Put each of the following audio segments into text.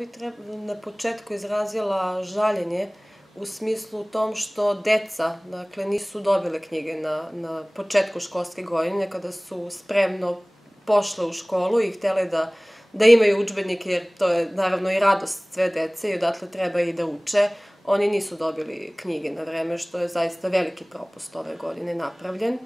bih treba, na početku izrazila žaljenje u smislu tom što deca, dakle, nisu dobile knjige na, na početku školske godine, kada su spremno pošle u školu i htele da, da imaju učbenike, jer to je naravno i radost sve dece i odatle treba i da uče. Oni nisu dobili knjige na vreme, što je zaista veliki propust ove godine napravljen.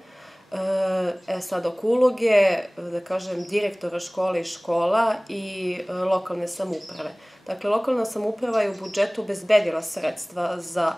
E sad, oko uloge, da kažem, direktora škole i škola i e, lokalne samuprave. Dakle, lokalna samuprava je u budžetu obezbedila sredstva za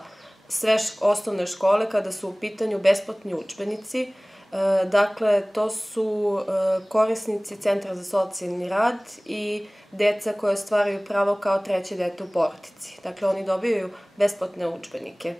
sve osnovne škole kada su u pitanju besplatni učbenici. E, dakle, to su e, korisnici Centra za socijalni rad i deca koje ostvaraju pravo kao treće dete u portici. Dakle, oni dobijaju besplatne učbenike.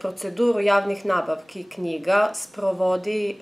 Proceduru javnih nabavki knjiga sprovodi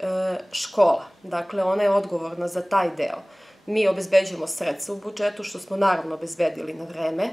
škola. Dakle, ona je odgovorna za taj deo mi obezbeđujemo sredstva u budžetu, što smo naravno obezbedili na vreme,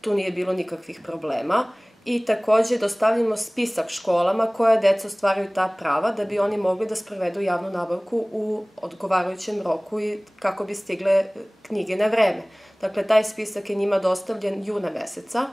tu nije bilo nikakvih problema, i takođe dostavljamo spisak školama koja deca ostvaraju ta prava da bi oni mogli da sprovedu javnu nabavku u odgovarajućem roku i kako bi stigle knjige na vreme. Dakle, taj spisak je njima dostavljen juna meseca,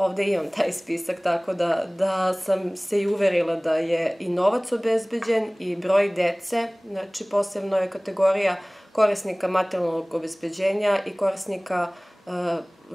ovde imam taj spisak, tako da, da sam se i uverila da je i novac obezbeđen i broj dece, znači posebno je kategorija korisnika materijalnog obezbeđenja i korisnika e,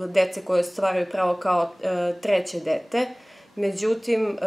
dece koje stvaraju pravo kao e, treće dete. Međutim, e,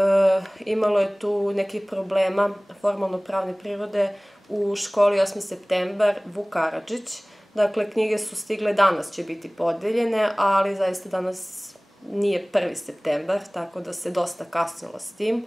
imalo je tu nekih problema formalno-pravne prirode u školi 8. septembar Vuk Karadžić. Dakle, knjige su stigle, danas će biti podeljene, ali zaista danas nije 1. septembar, tako da se dosta kasnilo s tim.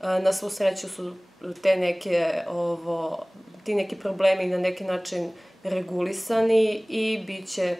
Na svu sreću su te neke, ovo, ti neki problemi na neki način regulisani i bit će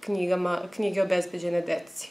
knjigama, knjige obezbeđene deci.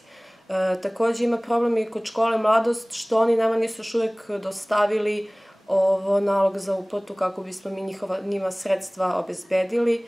E, takođe ima problem i kod škole Mladost što oni nama nisu još uvek dostavili ovo nalog za uplatu kako bismo mi njihova, njima sredstva obezbedili,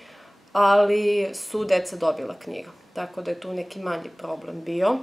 ali su deca dobila knjiga. Tako da je tu neki manji problem bio.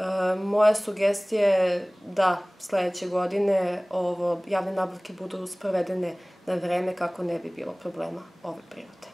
E, moja sugestija je da sledeće godine ovo, javne nabavke budu sprovedene na vreme kako ne bi bilo problema ove prirode.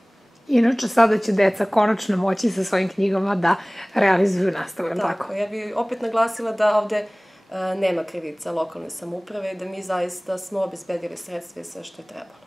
Inače, sada će deca konačno moći sa svojim knjigama da realizuju nastavu, tako? Tako, ja bih opet naglasila da ovde uh, nema krivica lokalne samuprave i da mi zaista smo obezbedili sredstva i sve što je trebalo.